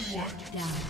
Soldiers, onward! Down.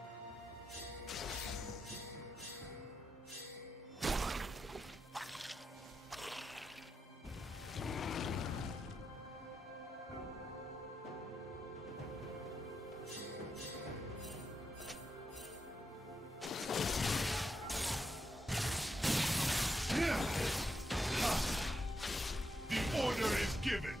Given.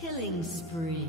Killing spree.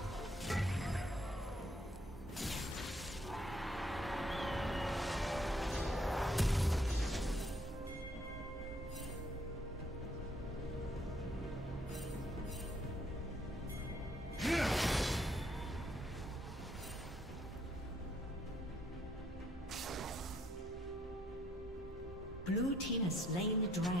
Blue team has slain the dragon.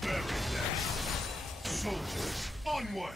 Bury them. Soldiers, onward!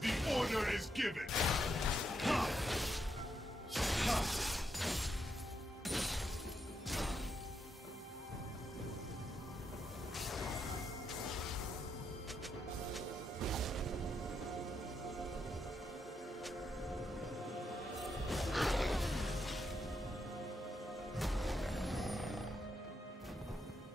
The order is given.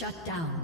Shut down.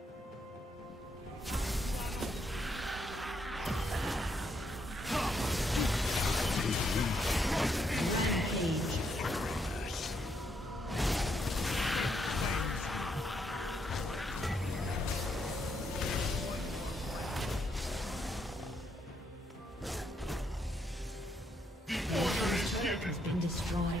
destroyed.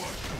Onward!